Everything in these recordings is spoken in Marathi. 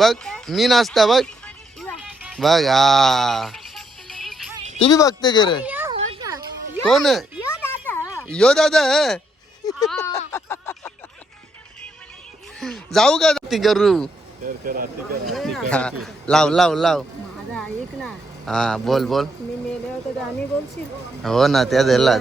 बघ मी नाचता बघ. बघ हा. तू बी बघते गे रे? कोण? यो दादा? जाऊ का ती करू? लाव लाव लाव. हा बोल बोल. हो ना त्या दिला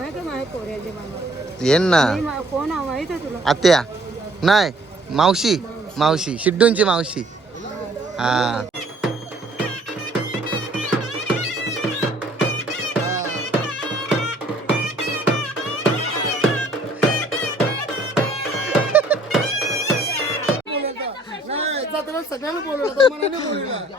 येईन ना. आत्या. नाही मावशी. मावशी. शिड्डूंची मावशी. हा.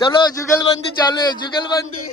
चलो जुगलबंदी चालू आहे जुगलबंदी.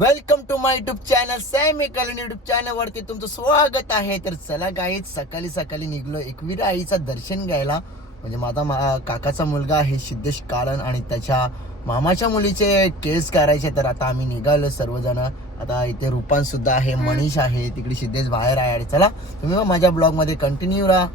Welcome to my YouTube channel Sam Kalan YouTube channel वरती तुमचं स्वागत आहे. तर चला गाईत सकाळी सकाळी निघलो एकविरा आईचं दर्शन घ्यायला. म्हणजे माझा मा- काकाचा मुलगा आहे सिद्धेश कालन आणि त्याच्या मामाच्या मुलीचे केस करायचे. तर आता आम्ही निघालो सर्वजण. आता इथे रुपान सुद्धा आहे मनीष आहे तिकडे सिद्धेश बाहेर आहे. आणि चला तुम्ही माझ्या ब्लॉगमध्ये कंटिन्यू राहा.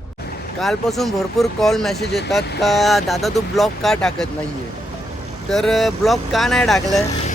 कालपासून भरपूर कॉल मेसेज येतात का? दादा तू ब्लॉग का टाकत नाहीये? तर ब्लॉग का नाही टाकलं?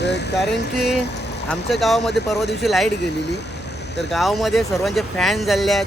कारण की आमच्या गावामध्ये परवा दिवशी लाइट गेलेली. तर गावामध्ये सर्वांचे फॅन झाले आहेत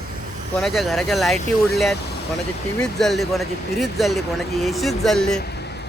कोणाच्या घराच्या लाईटी उडल्यात कोणाची टी व्हीच झाली कोणाची फ्रीज झाली कोणाची ए सीच झाली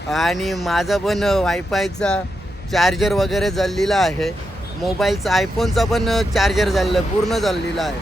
आणि माझा पण वायफायचा चार्जर वगैरे जळलेला आहे. मोबाईलचा आयफोनचा पण चार्जर जळलं पूर्ण जळलेला आहे.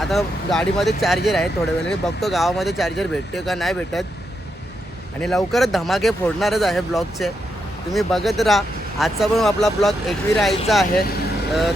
आता गाडीमध्ये चार्जर आहे थोड्या वेळाने बघतो गावामध्ये चार्जर भेटते का नाही भेटत. आणि लवकरच धमाके फोडणारच आहे ब्लॉगचे. तुम्ही बघत राहा. आजचा पण आपला ब्लॉग एकवी राहायचा आहे.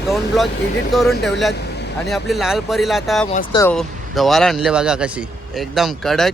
दोन ब्लॉग एडिट करून ठेवल्यात. आणि आपली लाल परीला आता मस्त हो धवाला आणले बघा कशी. एकदम कडक.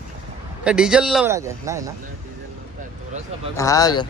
का डिझेल लावला काय? नाही ना? हा ग.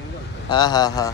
हा हा हा.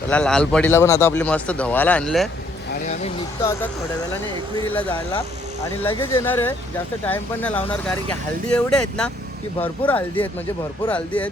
चला लाल पडीला पण आता आपली मस्त धवाला आणले. आणि आम्ही निघतो आता थोड्या वेळाने एकविरीला जायला. आणि लगेच येणार आहे. जास्त टाइम पण नाही लावणार कारण की हल्दी एवढे आहेत ना की भरपूर हल्दी आहेत. म्हणजे भरपूर हल्दी आहेत.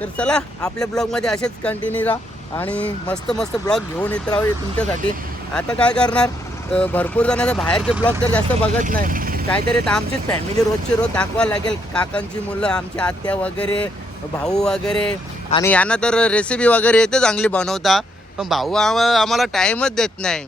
तर चला आपल्या ब्लॉगमध्ये असेच कंटिन्यू राहा. आणि मस्त मस्त ब्लॉग घेऊन येत राहू तुमच्यासाठी. आता काय करणार? अं, भरपूर जणांचे बाहेरचे ब्लॉग तर जास्त बघत नाही. काहीतरी तर आमचीच फॅमिली रोजची रोज दाखवायला लागेल. काकांची मुलं आमची आत्या वगैरे भाऊ वगैरे. आणि यांना तर रेसिपी वगैरे येते चांगली बनवता. पण भाऊ आम आम्हाला टाईमच देत नाही.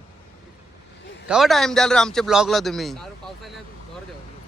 केव्हा टाईम द्याल रे आमच्या ब्लॉगला तुम्ही?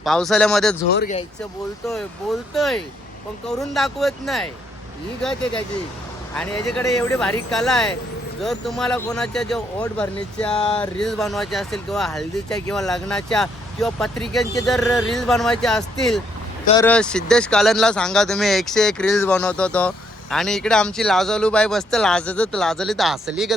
पावसाळ्यामध्ये झोर घ्यायचं बोलतोय बोलतोय. पण करून दाखवत नाही. ही गत आहे त्याची. आणि याच्याकडे एवढी भारी कला आहे जर तुम्हाला कोणाच्या जो ओट भरणीच्या रील्स बनवायच्या असतील किंवा हल्दीच्या किंवा लग्नाच्या किंवा पत्रिकांचे जर रील्स बनवायचे असतील तर सिद्धेश कालनला सांगा तुम्ही एकशे एक रील्स बनवतो तो आणि इकडे आमची लाजलू बाई मस्त लाजत लाजली तर हसली का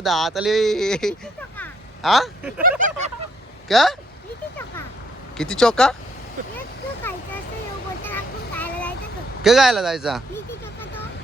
दातली हा का किती चौका के गायला जायचा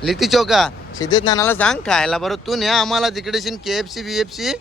लिटी चौका सिद्धेश नानाला सांग खायला बरं तू न्या आम्हाला तिकडे शिन K F C B F C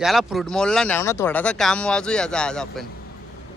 याला फ्रूट मॉलला न्याव ना थोडासा काम वाजू याचा आज आपण.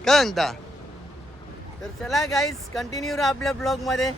काय म्हणता? तर चला गाईस कंटिन्यू राहा आपल्या ब्लॉगमध्ये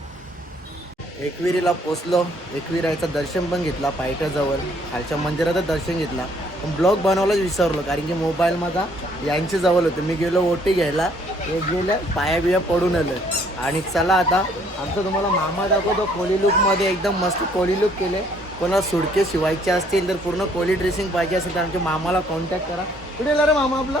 एकविरीला पोचलो एकविरायचं दर्शन पण घेतला पायट्याजवळ खालच्या मंदिराचं दर्शन घेतला. पण ब्लॉग बनवायलाच विसरलो कारण की मोबाईल माझा यांच्या जवळ होतं. मी गेलो ओटी घ्यायला एक गेलं पाया बिया पडून आलं. आणि चला आता आमचं तुम्हाला मामा दाखवतो कोली लुकमध्ये एकदम मस्त कोली लुक केले. कोणाला सुडके शिवायचे असतील तर पूर्ण कोली ड्रेसिंग पाहिजे असेल तर आमच्या मामाला कॉन्टॅक्ट करा. कुठे गेला रे मामा आपला?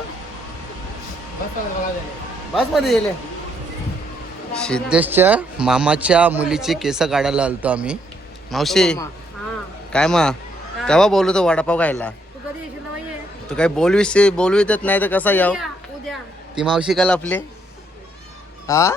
बसमध्ये गेले. सिद्धेशच्या मामाच्या मुलीची केस काढायला आलतो आम्ही. मावशी हा. काय मा? केव्हा बोलतो वडापाव खायला? तू काय बोलवीस बोलवितच नाही तर कसा याव? ती मावशी का आपले? हा?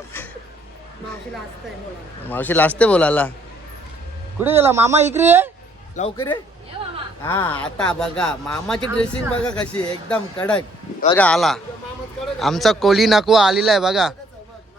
मावशीला असतंय बोला मावशी लाजते बोलायला. कुठे गेला? मामा इकडे ये. लवकर ये. हा आता बघा मामाची ड्रेसिंग बघा कशी आहे, एकदम कडक. बघा आला. आमचा कोली नाकू आलेला आहे बघा.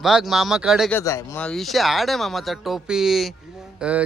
बघ मामा कडकच आहे. मग विषय हाड आहे मामाचा. टोपी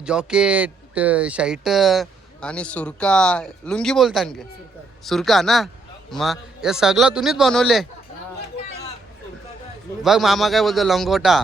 जॉकेट शर्ट आणि सुरका. लुंगी बोलता का सुरका ना? मग हे सगळं तुम्हीच बनवले. बघ मामा काय बोलतो लंगोटा.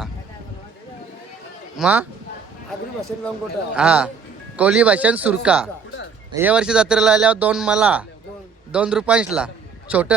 मग हा कोली भाषण सुरका. या वर्षी जत्रेला आल्यावर दोन मला दोन रुपयांशला छोट.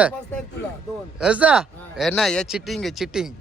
असं? हे ना या चिटिंग आहे चिटिंग.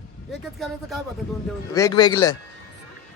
वेगवेगळं.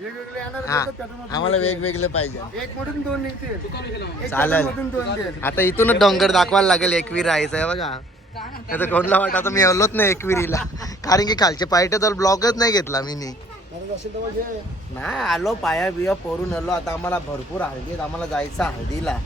वेगवेगळे येणार हा. त्याचं आम्हाला वेगवेगळं पाहिजे. एक मधून दोन निघतील एक चालेल. दोन देईल. आता इथूनच डोंगर दाखवायला लागेल एकवीर राहायचं आहे बघा. नाही तर कोणला वाटत आता मी येलोच नाही एकविरीला. कारण की खालचे पायटे तर ब्लॉगच नाही घेतला मी नी. गरज असेल तर मग घे. नाही आलो पाया बिया पोरून आलो. आता आम्हाला भरपूर हळदी आहेत आम्हाला जायचं हळदीला.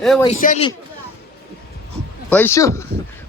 ए वैशाली. वैशू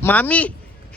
मामी.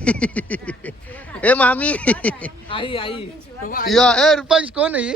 ए मामी. आई आई. या ए रुपांश कोण आहे ही?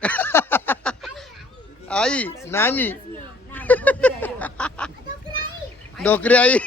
आई नानी. डोकरी आई.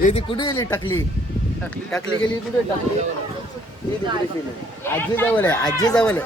ती कुठे गेली टाकली? टाकली गेली कुठे? टाकली. ही. आजी जवळ आहे आजी जवळ आहे.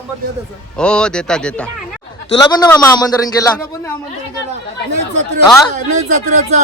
हो हो देता देता. तुला पण ना मामा आमंत्रण केला? मला पण नाही आमंत्रण केलं. नाही? जत्रेचा नाही जत्रेचा.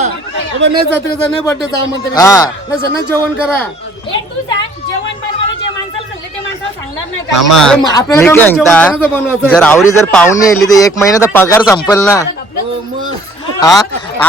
बाबा, नाही जत्रेचा नाही बर्थडेचा आमंत्रण हा. केलं. नाही जेवण करा. एक तू सांग जेवण बनवायला जे माणसाला सांगले ते माणसाला सांगणार नाही का? मामा अरे मग आपल्याला मी काय काय जेवण कोणाचं म्हणता बनवायचं? जर आवरी जर पाहुणे आली तर एक महिन्याचा पगार संपल ना. हो, मग. हा?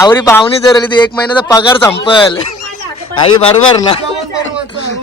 आवरी पाहुणे जर आली तर एक महिन्याचा पगार संपल. आई बरोबर ना?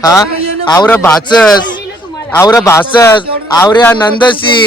हा? आवरा भाचस आवरा भाचस आवऱ्या नंदसी.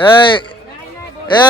ए ए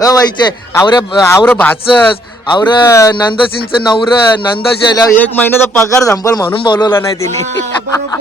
ओ वैचे आवऱ्या आवर भाचस आवर नंदसींचं नवर नंदसी आल्यावर एक महिन्याचा पगार संपल म्हणून बोलवला नाही तिने. हा, बरोबर.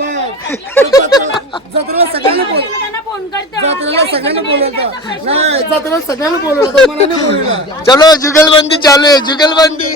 जत्रेला- जत्रेला सगळ्यांना बोल त्यांना फोन करतो जत्रेला सगळ्यांना बोलवलं नाही जत्रेला सगळ्यांना बोलवलं मनाने बोलवलं. चलो जुगलबंदी चालू आहे जुगलबंदी.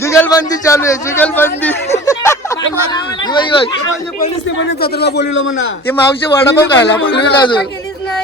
जुगलबंदी चालू आहे जुगलबंदी बघ, बघ. माझ्या पहिलेच ते म्हणे जत्रेला बोलवलं म्हणा. ते मावशी वडापाव खायला बोलवील अजून.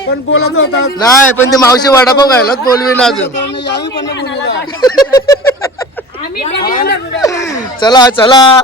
पण बोलायचं होता. नाही पण ते मावशी वडापाव खायलाच बोलवील अजून. याही पण नाही बोलवलं. आम्ही त्या- चला चला.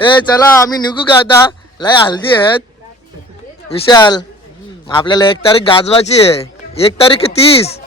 ए चला आम्ही निघू का आता? लय हल्दी आहेत. विशाल आपल्याला एक तारीख गाजवाची आहे. एक तारीख तीस.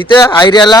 इथे आयरियाला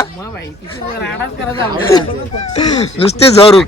नुसते झरू.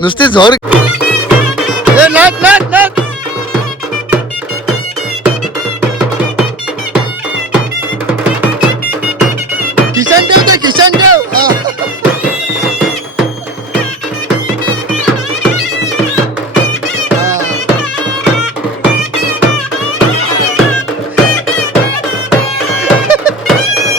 नुसते झोर. ए, नाच, नाच,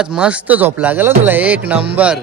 आज मस्त झोप लागेल तुला. एक नंबर.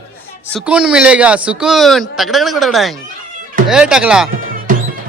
सुकून मिलेगा सुकून. टकडकडकडंग ए टाकला.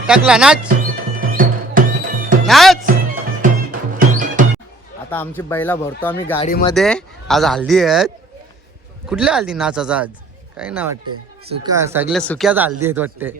टाकला नाच. नाच. आता आमची बैला भरतो आम्ही गाडीमध्ये. आज हल्दी आहेत. कुठल्या हल्दी नाचाचा आज? काही ना वाटते. सुका सगळ्या सुक्याच हल्दी आहेत वाटते.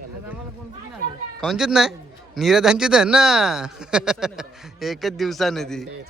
कोणचीच नाही? निरदांचीच आहे ना? एकच दिवसानं ती.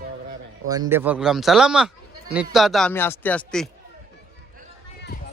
वन डे प्रोग्राम चला मग. निघतो आता आम्ही असते असते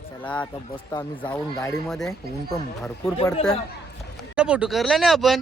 चला आता बसतो आम्ही जाऊन गाडीमध्ये. ऊन पण भरपूर पडतं फोटो करले ना आपण?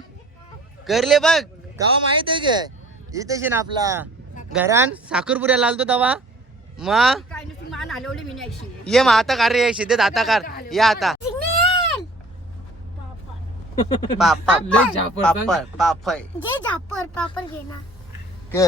करले बघ. गाव माहीत आहे का इथेच ना आपला घरान साखरपुऱ्याला आलतो तवा. मग काय ये मग आता कार रे सिद्धेत आता कार या आता. पापा पापा पापा जे झापर पापर घे ना. के?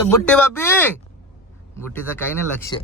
ए, बुट्टी बाबी! बुटीचं काही नाही लक्ष.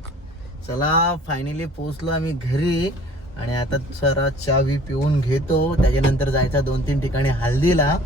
चला फायनली पोचलो आम्ही घरी. आणि आता सरा चावी पिऊन घेतो. त्याच्यानंतर जायचा दोन तीन ठिकाणी हल्दीला.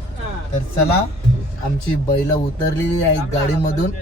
तर चला आमची बैल उतरलेली आहेत गाडीमधून.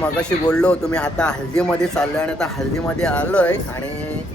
मगाशी बोललो तुम्ही आता हल्दीमध्ये चाललोय आणि आता हल्दीमध्ये आलोय. आणि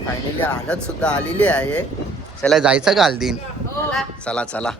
फायनली हलत सुद्धा आलेली आहे. चला जायचं का हल्दीन? चला चला.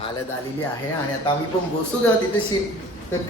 हळद आलेली आहे. आणि आता आम्ही पण बसू का तिथे शीट तर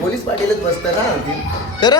पोलीस पाटीलच बसत ना तर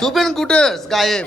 तू पण कुठंस? गायब.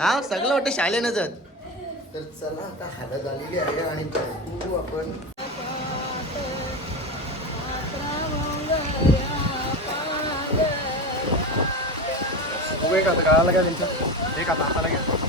हा सगळं वाटतं शाळेनं जात तर चला आता हालत आलेली आहे आणि बघू आपण. का आता कळालं का त्यांच्या. एक आता हाताला घ्या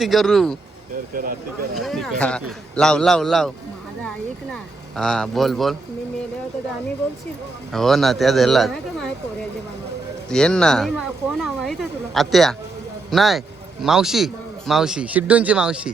ती गरू हा लाव लाव लाव. माझा ऐक ना. हा बोल बोल. हो ना त्या मामा येन ना. आत्या. नाही मावशी. मावशी शिड्डूंची मावशी.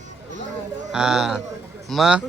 हा मग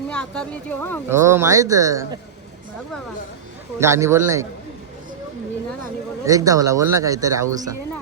हो हो माहीत गाणी बोल ना एक. एक धावला बोल ना काहीतरी आऊसा ये ना.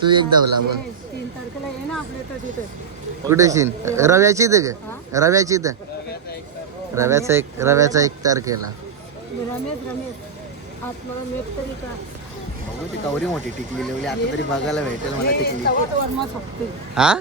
तू एक धावला बोल. कुठे शिन रव्याची इथं का? रव्याची इथं? रव्याचा एक रव्याचा एक तरी का? बघू ती कवरी मोठी टिकली लेवली आता तरी बघायला भेटेल मला टिकली. हा?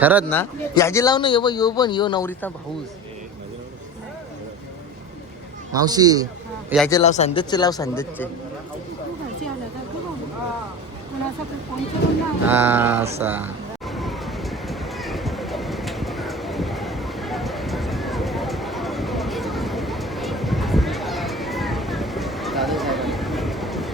खरंच ना? याची लाव ना यो यो पण यो नवरीचा भाऊस. मावशी याचे लाव संदेशचे लाव संदेशचे हा असा.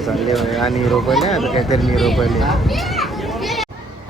चालले होय. आणि रोपवले आता काहीतरी निरोपले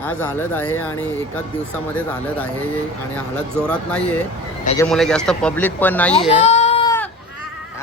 आज हालत आहे आणि एकाच दिवसामध्ये हालत आहे आणि हालत जोरात नाहीये. त्याच्यामुळे जास्त पब्लिक पण नाहीये.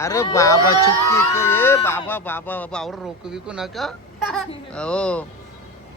अरे बाबा चुकी ए बाबा बाबा बाबा और रोक विकू नका. हो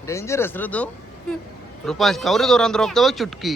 डेंजरस रे तू. रुपांश कावरे जोरात रोखतो बघ चुटकी.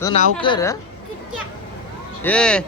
तुझं नाव कर ए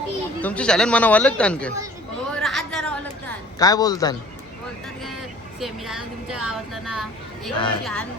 तुमची शालेन मना वालक का हो राहत जरा ओळखतात काय बोलतान? बोलतात की सेमिनार तुमच्या गावातला ना एक दिवशी आण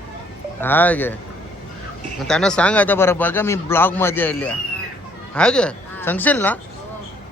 हा गे. मग त्यांना सांग आता बरं बघा मी ब्लॉगमध्ये आल्या हा गे? सांगशील ना?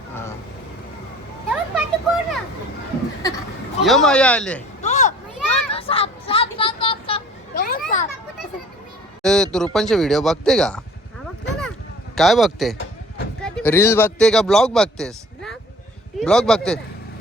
हा. ये माया आले. ए, तू रुपांचे व्हिडिओ बघते का? काय बघते? रील्स बघते का? ब्लॉग बघतेस? ब्लॉग बघते.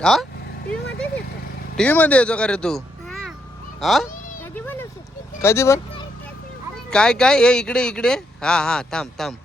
हा? टीव्ही मध्ये येतो का रे तू? हा. कधी पण काय काय? हे इकडे इकडे. हा हा थांब थांब.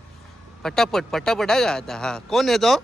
पटापट पटापट आहे का आता? हा. कोण येतो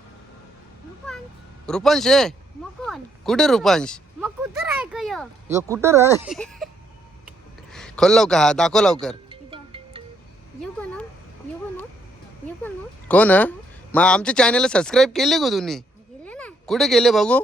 रुपांश. आहे? कुठे रुपांश? यो? कुठं आहे खोल लवकर हा दाखव लवकर. कोण मग आमच्या चॅनलला सबस्क्राईब केले का तुम्ही? कुठे केले बघू?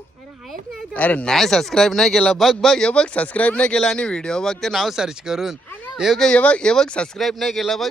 अरे नाही नाही सबस्क्राईब नाही केला. बघ बघ हे बघ सबस्क्राईब नाही केला आणि व्हिडिओ बघ ते नाव सर्च करून. हे बघ हे बघ हे बघ सबस्क्राईब नाही केला बघ.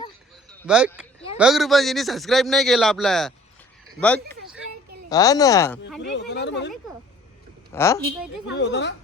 बघ बघ रुपांजीनी सबस्क्राईब नाही केला आपला. बघ. हा ना. हा?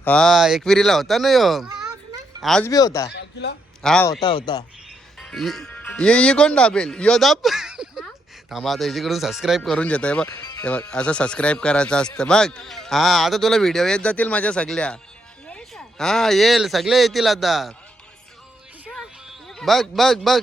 हा एकविरीला होता ना यो. आज बी होता. हा होता होता. ये कोण दाबेल? यो दाब. थांबा आता याच्याकडून सबस्क्राईब करून घेत आहे बघ. हे बघ असं सबस्क्राईब करायचं असतं. बघ. हा आता तुला व्हिडिओ येत जातील माझ्या सगळ्या. हा येईल. सगळे येतील आता. बघ बघ बघ.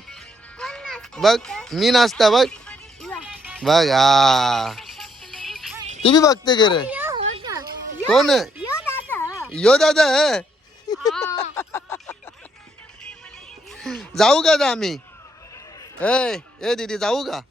बघ मी नाचता बघ. बघ हा. तुम्ही बघते गे रे? कोण? यो दादा जाऊ का आम्ही? ए ए दीदी जाऊ का?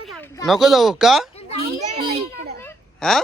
नको जाऊ का? हा?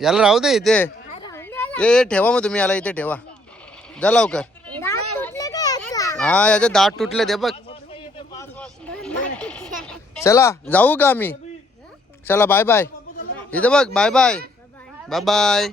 याला राहू दे इथे. ए ठेवा मग तुम्ही याला इथे ठेवा. जा लवकर. हा याचे दात तुटले ते बघ. चला जाऊ का आम्ही? चला बाय बाय इथे बघ बाय बाय बाय बाय